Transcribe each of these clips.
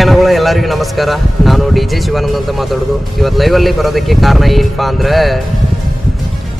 ಅಣ್ಣಗಳು ಎಲ್ಲರಿಗೂ ನಮಸ್ಕಾರ. ನಾನು ಡಿ ಜೆ ಶಿವಾನಂದ್ ಅಂತ ಮಾತಾಡೋದು. ಇವತ್ತು ಲೈವಲ್ಲಿ ಬರೋದಕ್ಕೆ ಕಾರಣ ಏನಪ್ಪ ಅಂದ್ರೆ,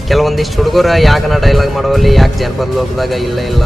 ಕೆಲವೊಂದಿಷ್ಟು ಹುಡುಗರ ನಾ ಡೈಲಾಗ್ ಮಾಡೋಲ್ಲಿ ಯಾಕೆ ಜನಪದ ಲೋಕದಾಗ ಇಲ್ಲ ಇಲ್ಲ,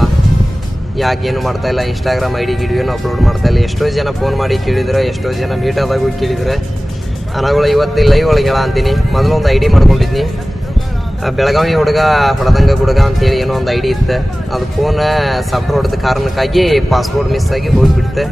ಯಾಕೆ ಏನು ಮಾಡ್ತಾ ಇಲ್ಲ ಇನ್ಸ್ಟಾಗ್ರಾಮ್ ಐ ಡಿ ಗಿಡಿಯೋನು ಅಪ್ಲೋಡ್ ಮಾಡ್ತಾ ಇಲ್ಲ, ಎಷ್ಟೋ ಜನ ಫೋನ್ ಮಾಡಿ ಕೇಳಿದ್ರೆ, ಎಷ್ಟೋ ಜನ ಮೀಟ್ ಆದಾಗೂ ಕೇಳಿದರೆ. ಅನಗಳು ಇವತ್ತು ಲೈವ್ ಒಳಗೆ ಹೇಳ ಅಂತೀನಿ. ಮೊದಲು ಒಂದು ಐ ಡಿ ಮಾಡ್ಕೊಂಡಿದ್ನಿ. ಆ ಬೆಳಗಾವಿ ಹುಡುಗ ಹೊಡೆದಂಗ ಹುಡುಗ ಅಂತೇಳಿ ಏನೋ ಒಂದು ಐ ಡಿ ಇತ್ತು. ಅದು ಫೋನ್ ಸಾಫ್ಟ್ವೇರ್ ಹೊಡೆದ ಕಾರಣಕ್ಕಾಗಿ ಪಾಸ್ಪೋರ್ಟ್ ಮಿಸ್ ಆಗಿ ಹೋಗಿಬಿಡ್ತೆ.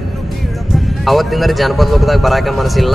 ಅವತ್ತಿಂದ್ರೆ ಜಾನಪದ ಲೋಕದಾಗ ಬರಾಕ ಮನಸ್ಸಿಲ್ಲ.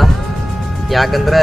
ಯಾಕಂದ್ರೆ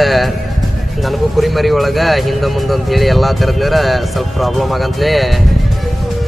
ನನಗೂ ಕುರಿಮರಿ ಒಳಗೆ ಹಿಂದೆ ಮುಂದೆ ಅಂತ ಹೇಳಿ ಎಲ್ಲ ಥರದ್ನಾರ ಸ್ವಲ್ಪ ಪ್ರಾಬ್ಲಮ್ ಆಗಂತಲೇ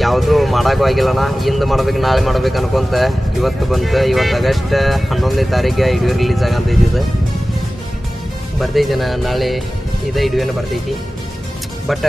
ಯಾವುದೂ ಮಾಡೋಕ್ಕೂ ಆಗಿಲ್ಲಣ್ಣ. ಹಿಂದೆ ಮಾಡ್ಬೇಕು, ನಾಳೆ ಮಾಡ್ಬೇಕು ಅನ್ಕೊಂತ ಇವತ್ತು ಬಂತು. ಇವತ್ತು ಆಗಸ್ಟ್ ಹನ್ನೊಂದನೇ ತಾರೀಕಿಗೆ ಇಡೀ ರಿಲೀಸ್ ಆಗಂತ ಇದ್ದಿದ್ದು. ಬರ್ತೈತೆ ನಾಳೆ ಇದೇ ಇಡುವೇನ ಬರ್ತೈತಿ. ಬಟ್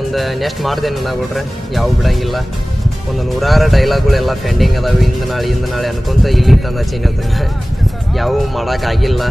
ಒಂದು ನೆಕ್ಸ್ಟ್ ಮಾಡ್ದೇನೆ ನಾವು ಬಿಟ್ರೆ ಯಾವ ಬಿಡಂಗಿಲ್ಲ. ಒಂದು ನೂರಾರು ಡೈಲಾಗ್ಗಳೆಲ್ಲ ಪೆಂಡಿಂಗ್ ಅದಾವೆ. ಇಂದ ನಾಳೆ, ಇಂದು ನಾಳೆ ಅನ್ಕೊಂತ ಇಲ್ಲಿ ತಂದ ಚೀನತನ ಯಾವ ಮಾಡೋಕ್ಕಾಗಿಲ್ಲ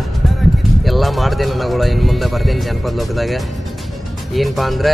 ಎಲ್ಲ ಮಾಡ್ದೇನೆ ನನಗಳ ಇನ್ನು ಮುಂದೆ ಬರ್ತೀನಿ ಜನಪದ ಲೋಕದಾಗ. ಏನಪ್ಪ ಅಂದ್ರೆ,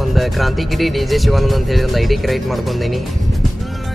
ಒಂದು ಕ್ರಾಂತಿಗಿರಿ ಡಿ ಜೆ ಶಿವಾನಂದ್ ಅಂತ ಹೇಳಿ ಒಂದು ಐ ಡಿ ಕ್ರಿಯೇಟ್ ಮಾಡ್ಕೊಂಡೀನಿ.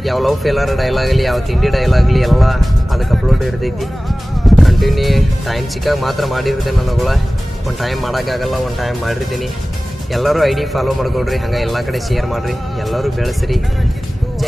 ಯಾವ ಲವ್ ಫೇಲರ್ ಡೈಲಾಗಲಿ ಯಾವ ತಿಂಡಿ ಡೈಲಾಗಲಿ ಎಲ್ಲ ಅದಕ್ಕೆ ಅಪ್ಲೋಡ್ ಇರ್ತೈತಿ. ಕಂಟಿನ್ಯೂ ಟೈಮ್ ಸಿಕ್ಕಾಗ ಮಾತ್ರ ಮಾಡಿರ್ತೀನಿ ನನಗಳ ಒಂದು ಟೈಮ್ ಮಾಡೋಕ್ಕಾಗಲ್ಲ ಒಂದು ಟೈಮ್ ಮಾಡಿರ್ತೀನಿ. ಎಲ್ಲರೂ ಐ ಡಿ ಫಾಲೋ ಮಾಡ್ಕೊಳ್ರಿ, ಹಂಗೆ ಎಲ್ಲ ಕಡೆ ಶೇರ್ ಮಾಡಿರಿ. ಎಲ್ಲರೂ ಬೆಳೆಸ್ರಿ.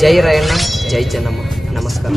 ಜೈ ರಾಯಣ್ಣ, ಜೈ ಚೆನ್ನಮ್ಮ. ನಮಸ್ಕಾರ.